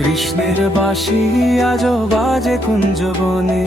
কৃষ্ণের বাঁশি আজ বাজে কুঞ্জবনে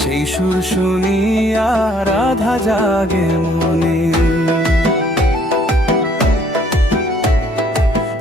সেই সুর শুনিয়া রাধা জাগে মনে।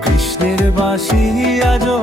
কৃষ্ণের বাঁশি আজও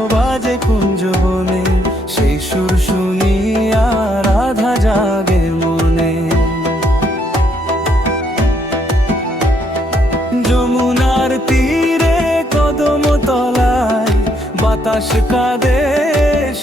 বাতাস কাঁদে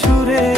সুরে।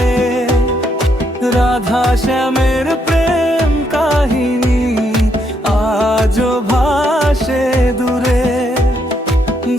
রাধা শ্যামের প্রেম কাহিনী আজও ভাসে দূরে।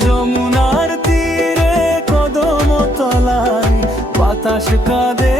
যমুনার তীরে কদম তলায় বাতাস কাঁদে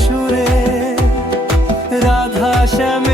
সুরে। রাধা শ্যামের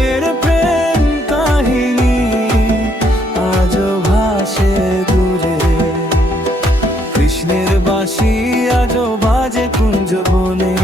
বাঁশি আজও বাজে কুঞ্জ বনে।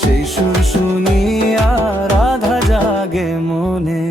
সেই সুর শুনিয়া রাধা জাগে মনে।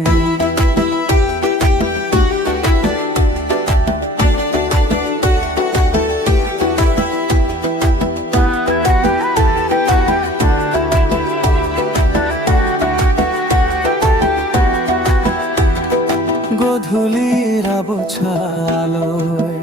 গধূলির আবছালোয়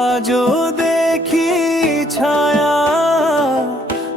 আজও দেখি ছায়া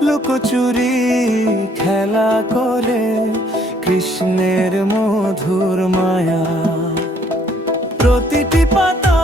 লুকোচুরি খেলা করে কৃষ্ণের মধুর মায়া। প্রতিটি পাতায়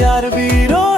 যার বিরহেরাই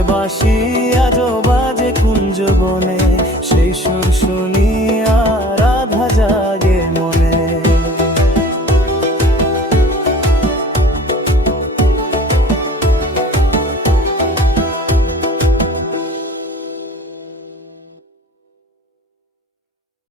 কৃষ্ণের আজ বাজে কুঞ্জ বনে সেই সুর শুনিয়া